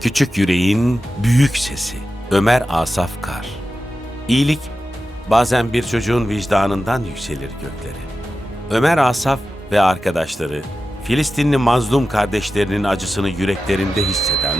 Küçük yüreğin büyük sesi. Ömer Asaf Kar. İyilik bazen bir çocuğun vicdanından yükselir göklere. Ömer Asaf ve arkadaşları Filistinli mazlum kardeşlerinin acısını yüreklerinde hisseden,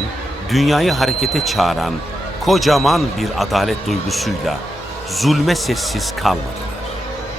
dünyayı harekete çağıran kocaman bir adalet duygusuyla zulme sessiz kalmadılar.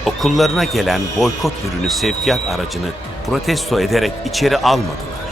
Okullarına gelen boykot ürünü sevkiyat aracını protesto ederek içeri almadılar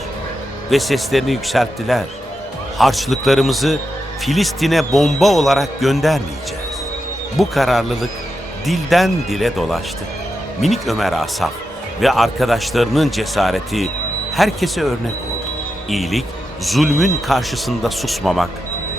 ve seslerini yükselttiler. Harçlıklarımızı Filistin'e bomba olarak göndermeyeceğiz. Bu kararlılık dilden dile dolaştı. Minik Ömer Asaf ve arkadaşlarının cesareti herkese örnek oldu. İyilik, zulmün karşısında susmamak,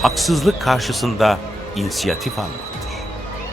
haksızlık karşısında inisiyatif almaktır.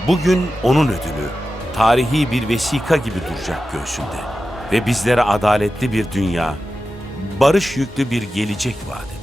Bugün onun ödülü tarihi bir vesika gibi duracak göğsünde ve bizlere adaletli bir dünya, barış yüklü bir gelecek vaat.